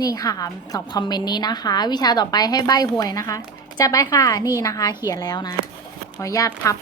นี่ค่ะตอบคอมเมนต์นี้นะคะ วิชาต่อไปให้ใบหวยนะคะ จะไปค่ะนี่นะคะ เขียนแล้วนะ ขออนุญาตพับ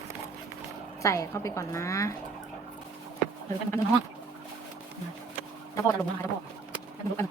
ใส่เข้าไปก่อนนะเออแป๊บนึงน้องเจ้าพ่อจะลงนะคะเจ้าพ่อแป๊บนึงกัน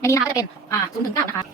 อันนี้นะคะจะเป็นอ่าศูนย์ถึงเก้านะคะ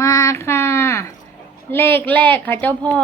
มาค่ะ เลขแรกค่ะ เจ้าพ่อ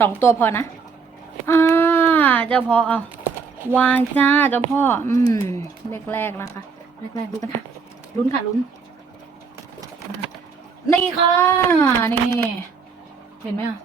สองตัวพอนะอ่าเจ้าพ่อเอาวางจ้าเจ้าพ่อ อืม เลขแรกนะคะ เลขแรกดูกันค่ะ ลุ้นค่ะลุ้น นี่ค่ะ นี่ เห็นไหมอะ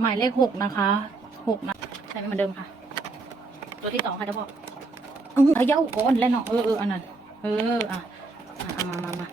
หมายเลขหกนะคะหกนะใช่ไหมเหมือนเดิมค่ะ ตัวที่สองค่ะเจ้าพ่อเออเอาเย้าก่อนแล้วเนาะเออเอออันนั้นเอออะอะเอามามามา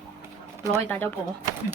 ร้อยตาเจ้าพ่ออืม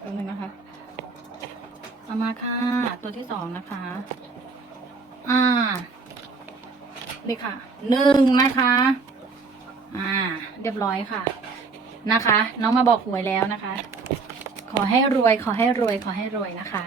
แป๊บนึงนะคะเอามาค่ะ ตัวที่สองนะคะ นี่ค่ะหนึ่งนะคะ อ่า เรียบร้อยค่ะ นะคะ น้องมาบอกหวยแล้วนะคะ ขอให้รวยขอให้รวยขอให้รวยนะคะ